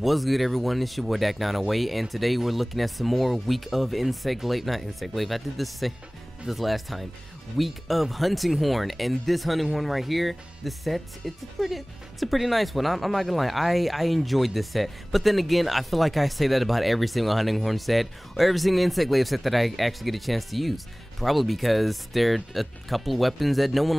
What's good everyone, it's your boy Dak908 and today we're looking at some more week of Insect Glaive, not Insect Glaive, I did this this last time. Week of Hunting Horn and this Hunting Horn right here, the set, it's a pretty it's a pretty nice one. I'm, I'm not gonna lie, I, I enjoyed this set. But then again, I feel like I say that about every single Hunting Horn set or every single Insect Glaive set that I actually get a chance to use. Probably because they're a couple weapons that no one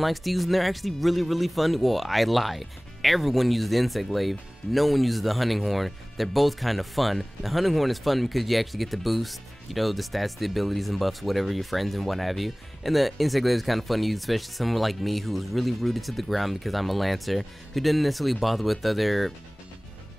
likes to use and they're actually really really fun. Well, I lie everyone uses the insect glaive no one uses the hunting horn. They're both kind of fun. The hunting horn is fun because you actually get to boost you know the stats the abilities and buffs whatever your friends and what have you. And the insect glaive is kind of fun to use especially someone like me who's really rooted to the ground because i'm a lancer who doesn't necessarily bother with other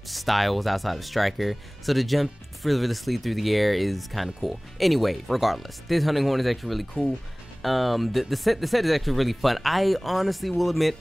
styles outside of striker. So to jump frivolously through the air is kind of cool. Anyway regardless this hunting horn is actually really cool. Um the, the set the set is actually really fun. I honestly will admit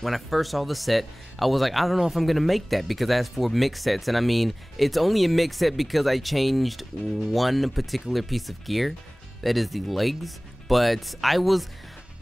when I first saw the set, I was like, I don't know if I'm gonna make that because that's for mix sets, and I mean, it's only a mix set because I changed one particular piece of gear, that is the legs. But I was,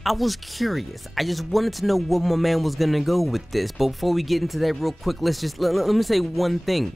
I was curious. I just wanted to know what my man was gonna go with this. But before we get into that real quick, let's just let, let me say one thing.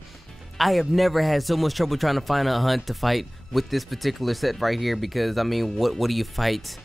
I have never had so much trouble trying to find a hunt to fight with this particular set right here because I mean, what what do you fight?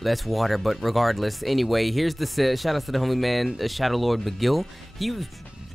That's water, but regardless. Anyway, here's the set. Shout out to the homie man, uh, Shadow Lord McGill. He was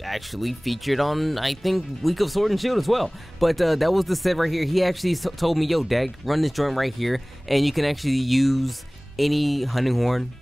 actually featured on, I think, Week of Sword and Shield as well. But uh, that was the set right here. He actually told me, yo, Dag, run this joint right here, and you can actually use any hunting horn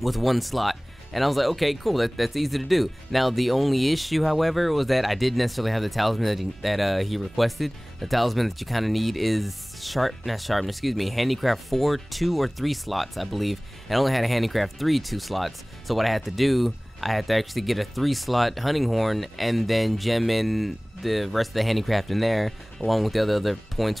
with one slot. And I was like, okay, cool, that, that's easy to do. Now, the only issue, however, was that I didn't necessarily have the talisman that he, that, uh, he requested. The talisman that you kind of need is sharp, not sharp, excuse me, handicraft 4, 2, or 3 slots, I believe. And I only had a handicraft 3, 2 slots. So what I had to do, I had to actually get a 3 slot hunting horn and then gem in the rest of the handicraft in there, along with the other, other points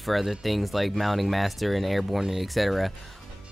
for other things like mounting master and airborne and etc.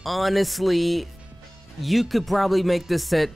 Honestly, you could probably make this set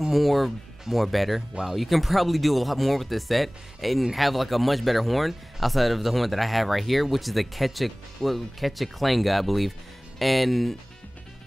more more better. Wow, you can probably do a lot more with this set and have like a much better horn outside of the horn that I have right here, which is the Ketcha well, Kechaklanga, I believe. And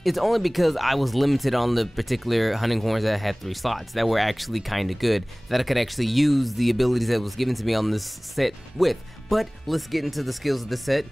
it's only because I was limited on the particular hunting horns that had three slots that were actually kind of good that I could actually use the abilities that was given to me on this set with. But let's get into the skills of the set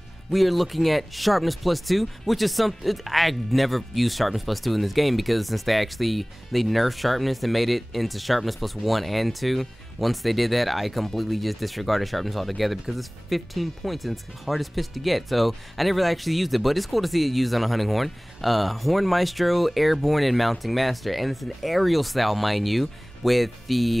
we are looking at sharpness plus two, which is something I never used sharpness plus two in this game because since they actually they nerfed sharpness and made it into sharpness plus one and two. Once they did that, I completely just disregarded sharpness altogether because it's 15 points and it's hard as piss to get. So I never actually used it, but it's cool to see it used on a hunting horn. Uh, horn Maestro, Airborne, and Mounting Master, and it's an aerial style, mind you, with the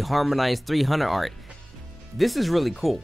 harmonized 300 art. This is really cool.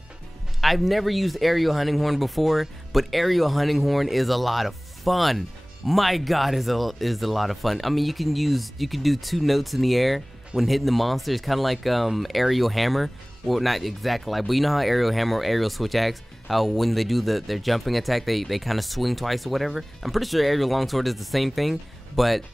I've never used aerial hunting horn before, but aerial hunting horn is a lot of fun. My god, is a is a lot of fun. I mean, you can use you can do two notes in the air when hitting the monster. It's kind of like um aerial hammer. Well, not exactly like, but you know how aerial hammer or aerial switch axe, how when they do the their jumping attack, they they kind of swing twice or whatever. I'm pretty sure aerial longsword is the same thing, but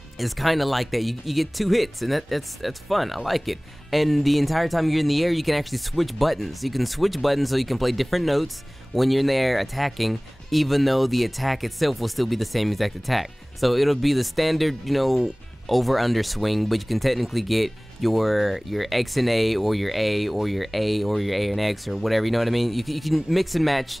it's kind of like that. You, you get two hits, and that, that's that's fun. I like it. And the entire time you're in the air, you can actually switch buttons. You can switch buttons so you can play different notes when you're in the air attacking, even though the attack itself will still be the same exact attack. So it'll be the standard, you know, over under swing, but you can technically get your your X and A or your A or your A or your A and X or whatever. You know what I mean? You can, you can mix and match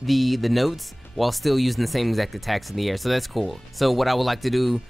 the the notes while still using the same exact attacks in the air. So that's cool. So what I would like to do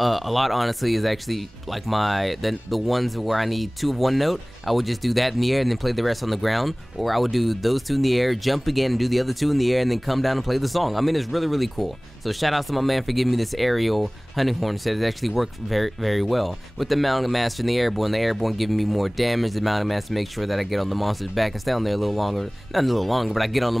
uh, a lot honestly is actually like my the, the ones where I need two of one note I would just do that in the air and then play the rest on the ground. Or I would do those two in the air jump again and do the other two in the air and then come down and play the song. I mean it's really really cool. So shout out to my man for giving me this aerial hunting horn set. It actually worked very very well. With the mounting master and the airborne the airborne giving me more damage. The mounting master make sure that I get on the monster's back and stay on there a little longer. Not a little longer but I get on the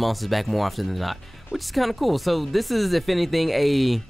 monster's back more often than not which is kind of cool. So this is if anything a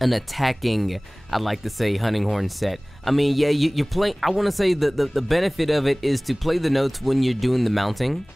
an attacking, I'd like to say, hunting horn set. I mean, yeah, you, are playing. I want to say that the, the benefit of it is to play the notes when you're doing the mounting,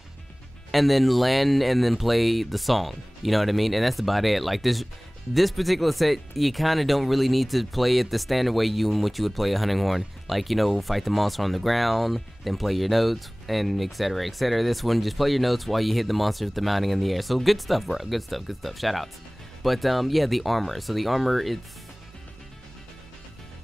and then land and then play the song. You know what I mean? And that's about it. Like this, this particular set, you kind of don't really need to play it the standard way you in which you would play a hunting horn. Like you know, fight the monster on the ground, then play your notes, and etc. etc. This one, just play your notes while you hit the monster with the mounting in the air. So good stuff, bro. Good stuff. Good stuff. Shout outs. But um, yeah, the armor. So the armor, it's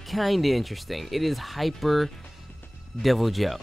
kind of interesting. It is Hyper Deviljho.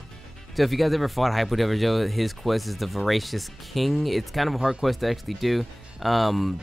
So if you guys ever fought Hyper Deviljho, his quest is the Voracious King. It's kind of a hard quest to actually do. Um,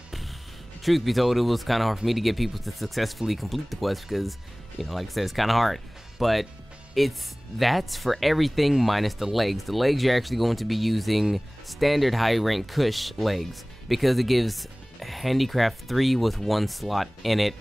truth be told, it was kind of hard for me to get people to successfully complete the quest because, you know, like I said, it's kind of hard. But it's that's for everything minus the legs. The legs you're actually going to be using standard high rank Kush legs because it gives handicraft 3 with one slot in it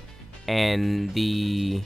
and the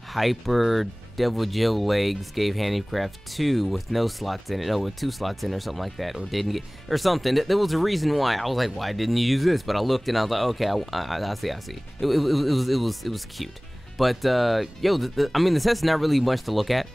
hyper deviljho legs gave handicraft 2 with no slots in it. No with two slots in or something like that or didn't get or something. There was a reason why. I was like why didn't you use this? But i looked and i was like okay i, I, I see i see. It, it, it, was it was it was cute. But uh yo the, the, i mean the set's not really much to look at.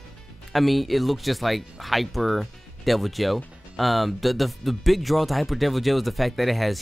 I mean it looks just like hyper deviljho. Um the the, the big draw to hyper deviljho is the fact that it has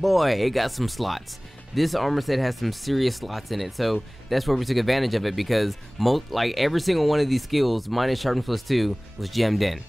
boy, it got some slots. This armor set has some serious slots in it, so that's where we took advantage of it because most, like every single one of these skills, minus sharpness plus two, was gemmed in.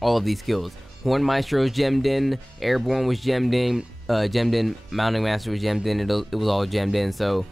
All of these skills. Horn Maestro was gemmed in, Airborne was gemmed in, uh, gemmed in, Mounting Master was gemmed in, it, it was all gemmed in, so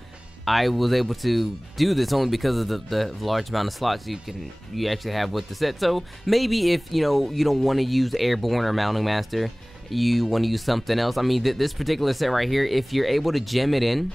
I was able to do this only because of the, the large amount of slots you can you actually have with the set. So maybe if you know you don't want to use Airborne or Mounting Master, you want to use something else. I mean, th this particular set right here, if you're able to gem it in,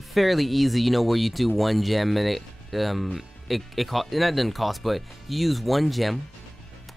fairly easy, you know, where you do one gem and it, um, it, it cost, that doesn't cost, but you use one gem,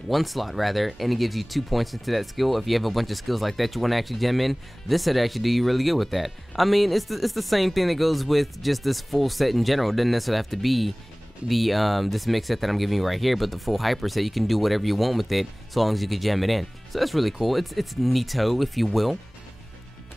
one slot rather, and it gives you two points into that skill. If you have a bunch of skills like that you want to actually gem in, this set actually do you really good with that. I mean, it's the, it's the same thing that goes with just this full set in general. It doesn't necessarily have to be the um, this mix set that I'm giving you right here, but the full hyper set, you can do whatever you want with it, so long as you can jam it in. So that's really cool. It's it's neato, if you will.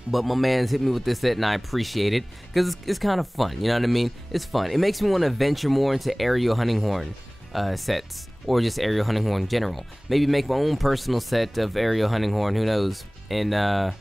But my man's hit me with this set, and I appreciate it because it's, it's kind of fun. You know what I mean? It's fun. It makes me want to venture more into aerial hunting horn uh, sets or just aerial hunting horn in general. Maybe make my own personal set of aerial hunting horn. Who knows? And uh,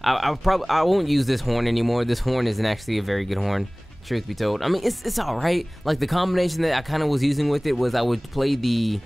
I, I probably I won't use this horn anymore. This horn isn't actually a very good horn truth be told. I mean, it's, it's all right. Like the combination that I kind of was using with it was I would play the,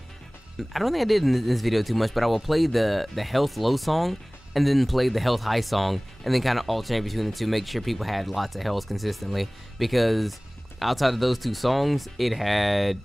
I don't think I did in this video too much, but I will play the, the health low song and then play the health high song and then kind of alternate between the two, make sure people had lots of health consistently because outside of those two songs, it had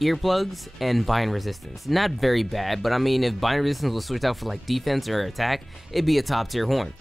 earplugs and bind resistance. Not very bad, but I mean, if bind resistance was switched out for like defense or attack, it'd be a top tier horn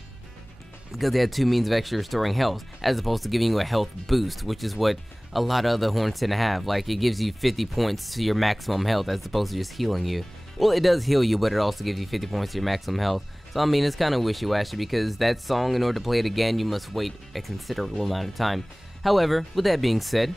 because they had two means of actually restoring health, as opposed to giving you a health boost, which is what a lot of other horns tend to have. Like, it gives you 50 points to your maximum health, as opposed to just healing you. Well, it does heal you, but it also gives you 50 points to your maximum health. So, I mean, it's kind of wishy-washy, because that song, in order to play it again, you must wait a considerable amount of time. However, with that being said,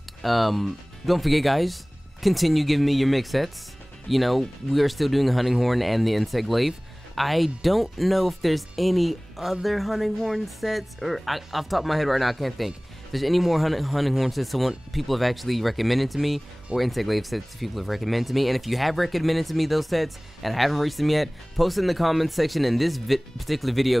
um, don't forget, guys, continue giving me your mix sets. You know, we are still doing Hunting Horn and the Insect Glaive. I don't know if there's any other hunting horn sets, or I, off top of my head right now, I can't think. If there's any more hunting, hunting horn sets someone people have actually recommended to me, or insect glaive sets people have recommended to me, and if you have recommended to me those sets and I haven't reached them yet, post in the comments section in this vi particular video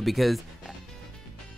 because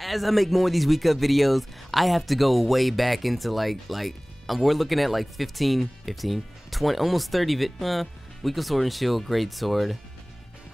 as I make more of these week up videos, I have to go way back into like like um, we're looking at like 15, 15, 20, almost 30 vid. Uh, week of sword and shield, great sword.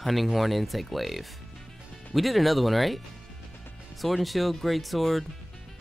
Hunting Horn, Insect Glaive. We did another one, right? Sword and Shield, Great Sword.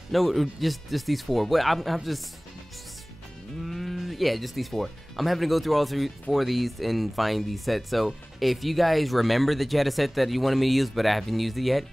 No, just just these four. Well, I'm, I'm just, mm, yeah, just these four. I'm having to go through all three, four of these and find these sets. So if you guys remember that you had a set that you wanted me to use, but I haven't used it yet,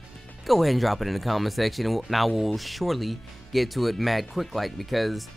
go ahead and drop it in the comment section, and I will surely get to it mad quick, like because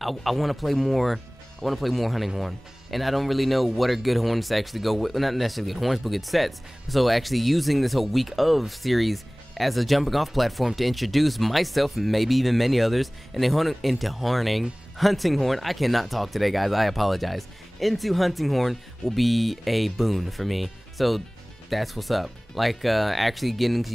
I, I want to play more. I want to play more Hunting Horn and I don't really know what are good horns to actually go with. Well, not necessarily good horns, but good sets. So actually using this whole week of series as a jumping off platform to introduce myself, maybe even many others, and into horning, hunting horn. I cannot talk today, guys. I apologize. Into hunting horn will be a boon for me. So that's what's up. Like uh, actually getting to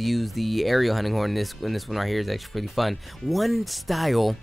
use the aerial hunting horn this in this one right here is actually pretty fun. One style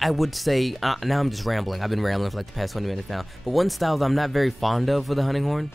I would say, uh, now I'm just rambling. I've been rambling for like the past 20 minutes now. But one style that I'm not very fond of for the hunting horn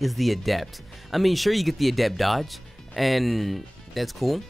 is the adept. I mean, sure you get the adept dodge, and that's cool.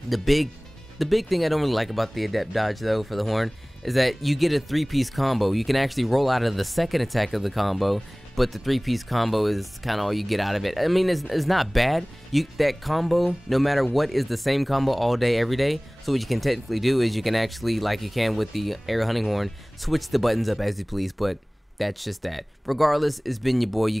The big, the big thing I don't really like about the adept dodge though for the horn is that you get a three-piece combo. You can actually roll out of the second attack of the combo but the three piece combo is kind of all you get out of it. I mean, it's, it's not bad. You That combo, no matter what, is the same combo all day, every day. So what you can technically do is you can actually, like you can with the air hunting horn, switch the buttons up as you please, but that's just that. Regardless, it's been your boy. You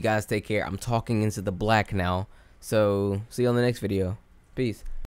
guys take care. I'm talking into the black now. So see you on the next video. Peace.